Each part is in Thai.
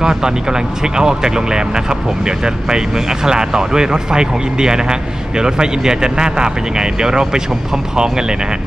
ก็ตอนนี้กำลังเช็คเอาท์ออกจากโรงแรมนะครับผมเดี๋ยวจะไปเมืองอัคราต่อด้วยรถไฟของอินเดียนะฮะเดี๋ยวรถไฟอินเดียจะหน้าตาเป็นยังไง เดี๋ยวเราไปชมพร้อม ๆ กันเลยนะฮะ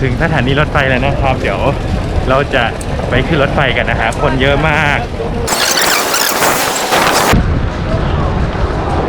ถึงสถานีรถไฟแล้วนะครับ เดี๋ยวเราจะไปขึ้นรถไฟกันนะฮะคนเยอะมาก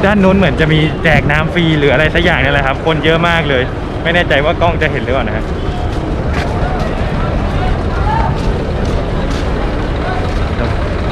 ด้านนู้นเหมือนจะมีแจกน้ำฟรีหรืออะไรสักอย่างนี่แหละครับ คนเยอะมากเลย ไม่แน่ใจว่ากล้องจะเห็นหรือเปล่านะฮะ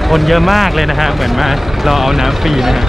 คนเยอะมากเลยนะฮะ เหมือนมารอเอาน้ำฟรีนะฮะ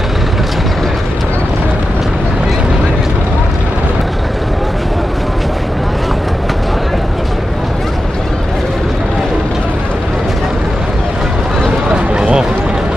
โอ้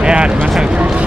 แอดมาก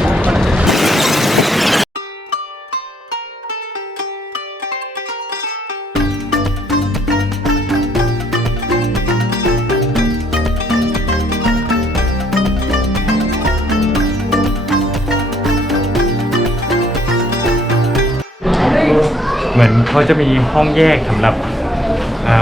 เหมือนเขาจะมีห้องแยกสำหรับ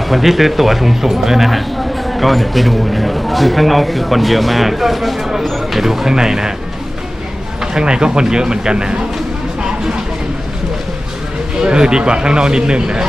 คนที่ซื้อตั๋วสูงๆด้วยนะฮะ ก็เดี๋ยวไปดูนะครับคือข้างนอกคือคนเยอะมาก เดี๋ยวดูข้างในนะฮะ ข้างในก็คนเยอะเหมือนกันนะเออดีกว่าข้างนอกนิดนึงนะฮะ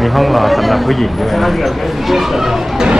มีห้องรอสำหรับผู้หญิงด้วยนะ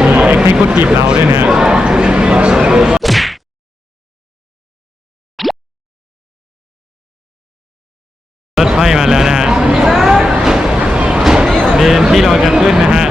มีเอ็กซ์ให้คุณจีบเราด้วยนะ รถไฟมาแล้วนะฮะเดินที่เราจะขึ้นนะฮะ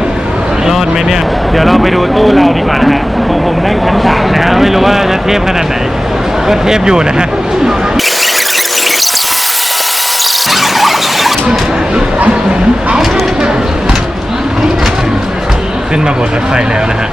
รอดไหมเนี่ย เดี๋ยวเราไปดูตู้เราดีกว่านะฮะของผมนั่งชั้นสามนะฮะ ไม่รู้ว่าจะเทพขนาดไหน ก็เทพอยู่นะฮะขึ้นมาบนรถไฟแล้วนะฮะ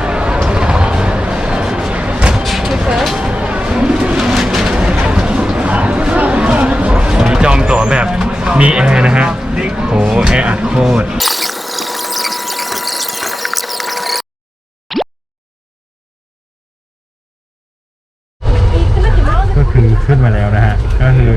โหแออัดโคตรก็คือขึ้นมาแล้วนะฮะ ก็คือ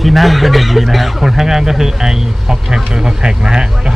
ที่นั่งเป็นอย่างนี้นะฮะ คนข้างล่างก็คือไอคอกแท็กโดยคอกแท็กนะฮะ ก็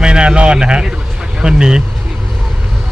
ไม่น่ารอดนะฮะคนนี้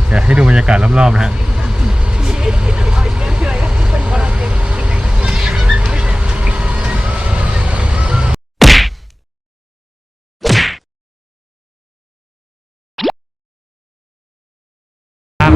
เดี๋ยวให้ดูบรรยากาศรอบๆนะฮะ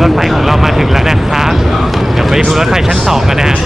ถไฟของเรามาถึงแล้วนะครับ เดี๋ยวไปดูรถไฟชั้นสองกันนะฮะ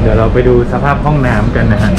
เดี๋ยวเราไปดูสภาพห้องน้ำกันนะฮะ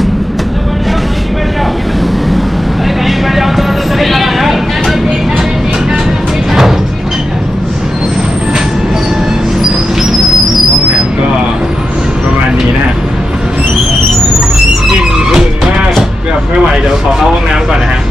เดี๋ยวขอเข้าห้องน้ำก่อนนะฮะ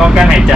ต้องการหายใจ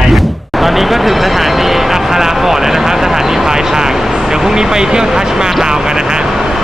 ตอนนี้ก็ถึงสถานีอัคาราก่อนแล้วนะครับ สถานีปลายทาง เดี๋ยวพรุ่งนี้ไปเที่ยวทัชมาฮาลกันนะฮะ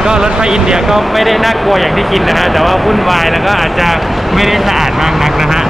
ก็รถไฟอินเดียก็ไม่ได้น่ากลัวอย่างที่คิดนะฮะ แต่ว่าวุ่นวายแล้วก็อาจจะไม่ได้สะอาดมากนักนะฮะ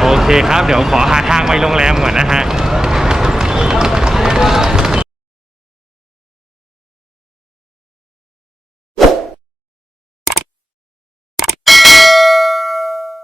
โอเคครับ เดี๋ยวขอหาทางไปโรงแรมก่อนนะฮะ